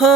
ছন্দ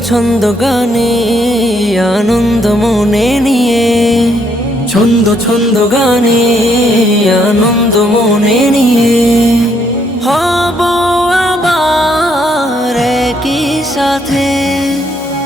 ছন্দ গানে আনন্দ মনে নিয়ে। ছন্দ ছন্দ গানে আনন্দ মনে নিয়ে। হব আবার একই সাথে।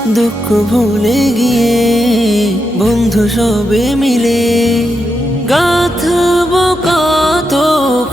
দুঃখ ভুলে গিয়ে বন্ধু সবে মিলে গাথব কত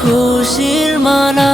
খুশির মালা।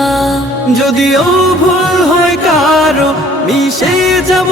যদিও ভুল হয় কারও মিশে যাব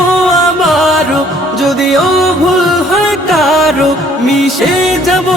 আবারও। যদিও ভুল হয় কারও মিশে যাব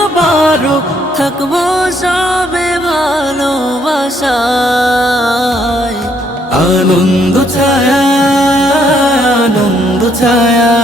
আবারও। থাকব সবে ভালোবাসায়। আনন্দ ছায়া ছায়া,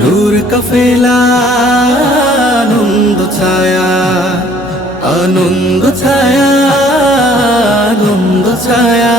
নূর কফেলা, আনন্দ ছায়া আনন্দ ছায়া আনন্দ ছায়া।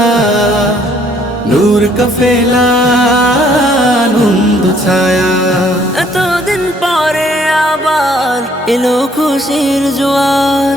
নূর কফেলা, আনন্দ ছায়া। এতদিন পরে আবার এলো খুশির জোয়ার,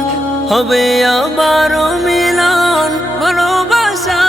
হবে আবার মিলন ভালোবাসায়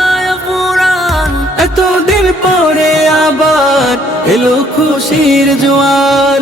এলো খুশির জোয়ার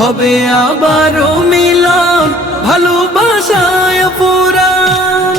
হবে আবারও মিলন, ভালোবাসায় পুরাণ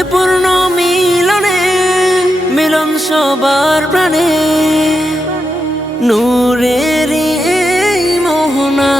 এ পূর্ণ মিলনে, মিলন সবার প্রাণে নূরের মোহনা।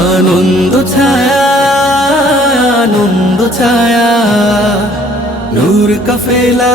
আনন্দ ছায়া আনন্দ ছায়া। নূর কফেলা,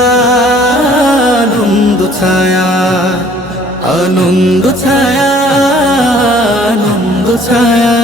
আনন্দ ছায়া। আনন্দ ছায়া আনন্দ ছায়া।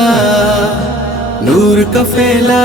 নূর কফেলা,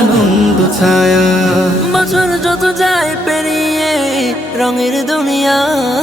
আনন্দ ছায়া। বছর যত যায় পেরিয়ে রঙের দুনিয়ায়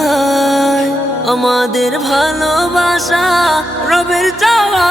আমাদের ভালোবাসা রবের চাওয়া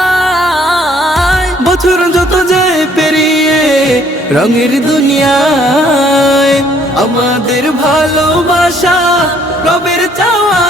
বছর যত যায় পেরিয়ে রঙের দুনিয়ায় আমাদের ভালোবাসা রবের চাওয়া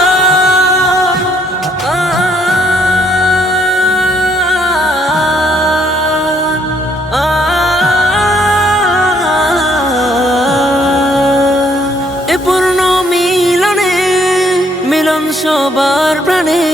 সবার প্রাণে,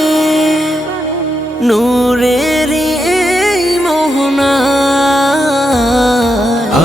নূরের এই মোহনা।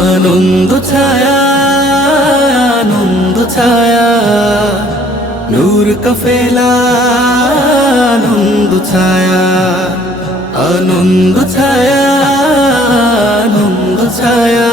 আনন্দ ছায়া আনন্দ ছায়া, নূর কফেলা, আনন্দ ছায়া আনন্দ ছায়া আনন্দ ছায়া,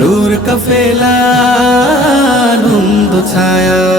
নূর কফেলা, আনন্দ ছায়া।